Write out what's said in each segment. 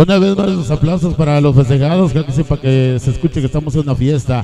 Una vez más los aplausos para los festejados, que sí, para que se escuche que estamos en una fiesta.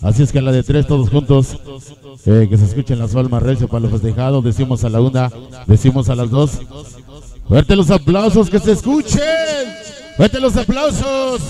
Así es que a la de tres todos juntos, eh, que se escuchen las palmas recio para los festejados, decimos a la una, decimos a las dos. Fuerte los aplausos, que se escuchen. Fuerte los aplausos.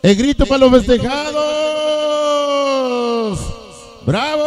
El grito para los festejados. ¡Bravo!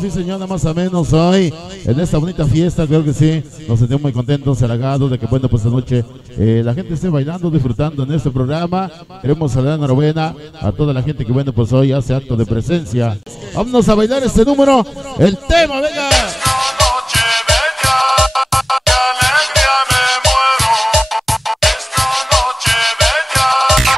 Sí, señor, nada más o menos hoy, en esta bonita fiesta, creo que sí, nos sentimos muy contentos, halagados de que, bueno, pues esta noche eh, la gente esté bailando, disfrutando en este programa. Queremos saludar enhorabuena a toda la gente que, bueno, pues hoy hace acto de presencia. Vámonos a bailar este número, el tema, venga.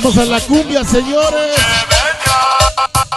Vamos a la cumbia, señores.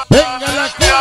Venga la cumbia.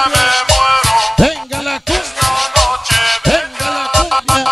Venga la cumbia. Venga la cumbia.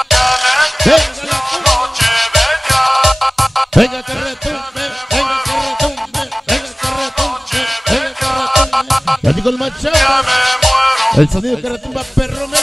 Venga la cumbia. Venga que retumbe, venga que retumbe, venga que retumbe, venga que retumbe. Ya digo el machado, el sonido que retumba perro me da.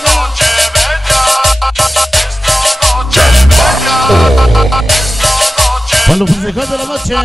Para los festejos de la noche,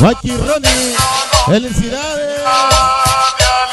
Maki Ronnie, felicidades.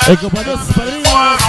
El compañero sus padrinos,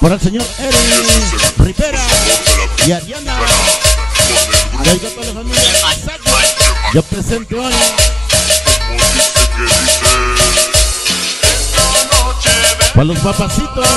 por el señor Eric Rivera y Ariana. Ahí con toda la familia. Yo presento hoy para los papacitos,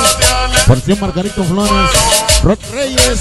por el señor Margarito Flores, Rock Reyes.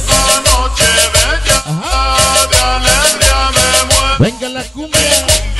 Venga la cumbia.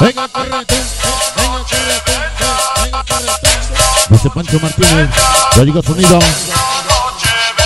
Venga, correte, venga, venga. Dice Pancho Martínez, sonido.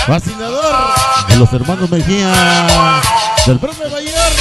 Fascinador de los hermanos Mejía, del premio Bayer,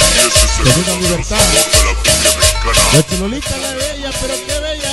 de una libertad. La chilolita la bella, pero qué bella.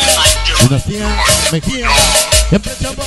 Dinastía Mejía, siempre chamba,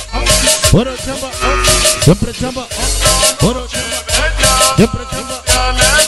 puro chamba, siempre chamba, oh, puro chamba, siempre chamba,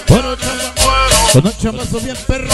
puro chamba, con un chamazo bien perro.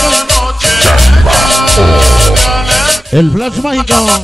El flash mágico,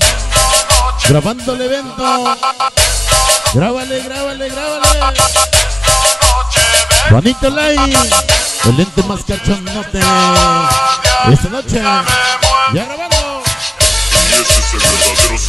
grabando el evento. Grábale, grábale, grábale. Juanito Lai, el lente más cachondote. Esta noche, ya grabando.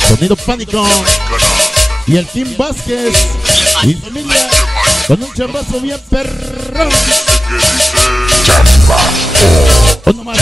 Sonido pánico. Y el Team Vázquez y familia con un chambazo bien perro. Uno más.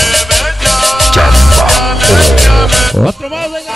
Otro más, venga.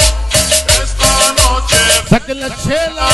Saquen la chela.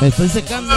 Me estoy secando.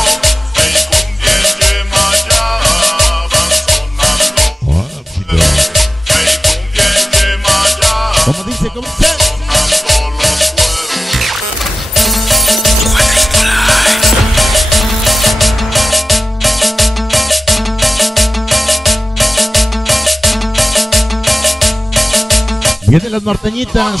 Vienen las norteñitas.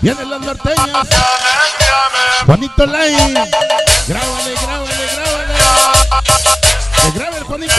Vienen las norteñas. Juanito Lai. Grábale, grábale, grábale. Que grabe el Juanito.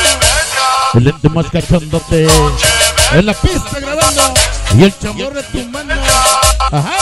El lente más cachondote. En la pista grabando. Y el chamorro de. Ajá.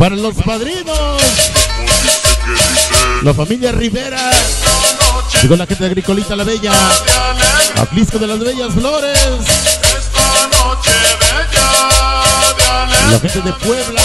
Para los padrinos. La familia Rivera. Llegó la gente de Agricolita La Bella. Atlisco de las Bellas Flores. La gente de Puebla.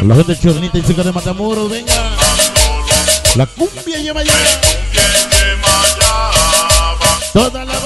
la gente de Chornita y Chica de Matamoros, venga. La cumbia lleva ya. Toda la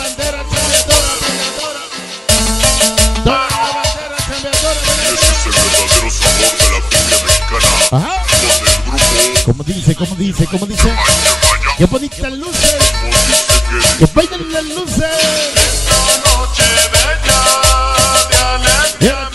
Como dice, como dice, como dice. ¡Qué bonitas luces! ¡Que bailan las luces! Esta noche bella de alegría.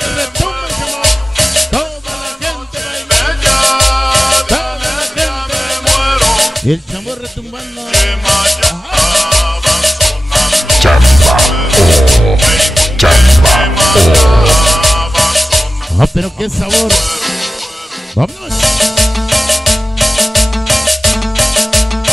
Y el chamo retumbando. Chamba, oh, chamba, oh. Ah, pero qué sabor. Vámonos.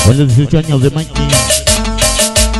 Con los 18 años de Mikey.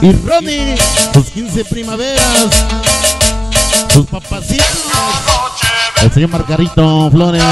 Y Ronnie, sus 15 primaveras. Sus papacitos. El señor Margarito Flores.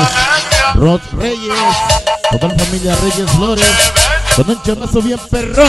Rod Reyes. Toda la familia Reyes Flores. Con un chamazo bien perrón.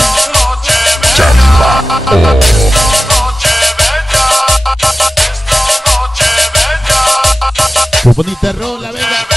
Su bonita rola, bella.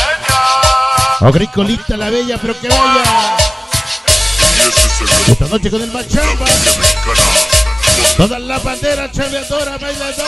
Agricolita la bella, pero que vaya. Esta noche con el machamba. Toda la bandera chambeadora, bailadora.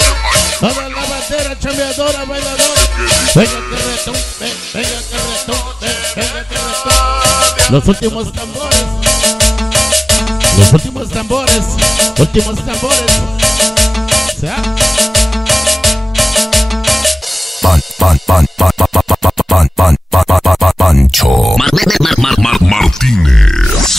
Toda la bandera chambeadora, bailadora. Venga que retumbe, venga que retumbe, venga que retumbe. Los últimos tambores. Los últimos tambores. Últimos tambores. Se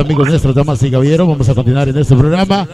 amigos nuestros, damas y caballeros, vamos a continuar en este programa.